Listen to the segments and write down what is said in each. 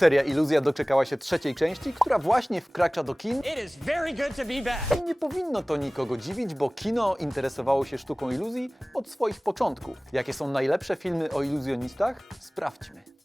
Seria Iluzja doczekała się trzeciej części, która właśnie wkracza do kin i nie powinno to nikogo dziwić, bo kino interesowało się sztuką iluzji od swoich początków. Jakie są najlepsze filmy o iluzjonistach? Sprawdźmy.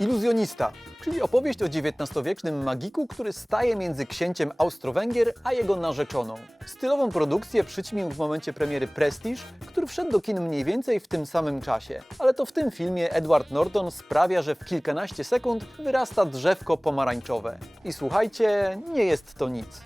Iluzjonista, czyli opowieść o XIX-wiecznym magiku, który staje między księciem Austro-Węgier a jego narzeczoną. Stylową produkcję przyćmił w momencie premiery Prestige, który wszedł do kin mniej więcej w tym samym czasie. Ale to w tym filmie Edward Norton sprawia, że w kilkanaście sekund wyrasta drzewko pomarańczowe. I słuchajcie, nie jest to nic.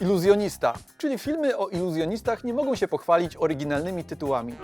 Iluzjonista, czyli filmy o iluzjonistach nie mogą się pochwalić oryginalnymi tytułami.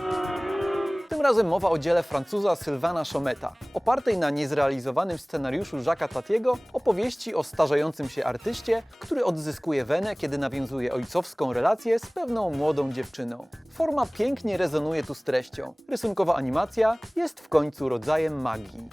Tym razem mowa o dziele Francuza Sylwana Chometa, opartej na niezrealizowanym scenariuszu Jacques'a Tatiego opowieści o starzejącym się artyście, który odzyskuje wenę, kiedy nawiązuje ojcowską relację z pewną młodą dziewczyną. Forma pięknie rezonuje tu z treścią. Rysunkowa animacja jest w końcu rodzajem magii.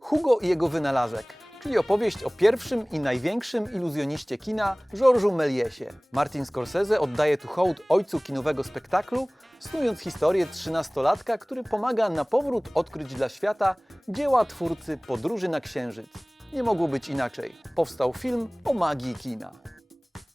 Hugo i jego wynalazek, czyli opowieść o pierwszym i największym iluzjoniście kina, George'u Meliesie. Martin Scorsese oddaje tu hołd ojcu kinowego spektaklu, snując historię trzynastolatka, który pomaga na powrót odkryć dla świata dzieła twórcy Podróży na Księżyc. Nie mogło być inaczej. Powstał film o magii kina.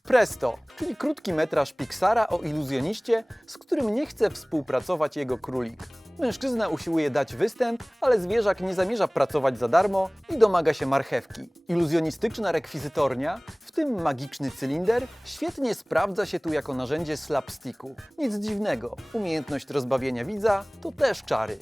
Presto, czyli krótki metraż Pixara o iluzjoniście, z którym nie chce współpracować jego królik. Mężczyzna usiłuje dać występ, ale zwierzak nie zamierza pracować za darmo i domaga się marchewki. Iluzjonistyczna rekwizytornia, w tym magiczny cylinder, świetnie sprawdza się tu jako narzędzie slapsticku. Nic dziwnego, umiejętność rozbawienia widza to też czary.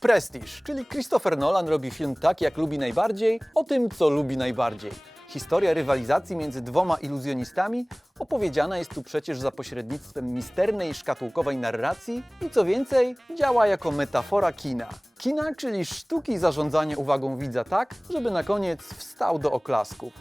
Prestige, czyli Christopher Nolan robi film tak, jak lubi najbardziej, o tym, co lubi najbardziej. Historia rywalizacji między dwoma iluzjonistami opowiedziana jest tu przecież za pośrednictwem misternej, szkatułkowej narracji i co więcej, działa jako metafora kina. Kina, czyli sztuki zarządzania uwagą widza tak, żeby na koniec wstał do oklasków.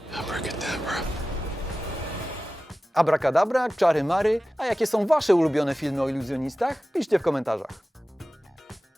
Abracadabra, czary mary, a jakie są Wasze ulubione filmy o iluzjonistach? Piszcie w komentarzach.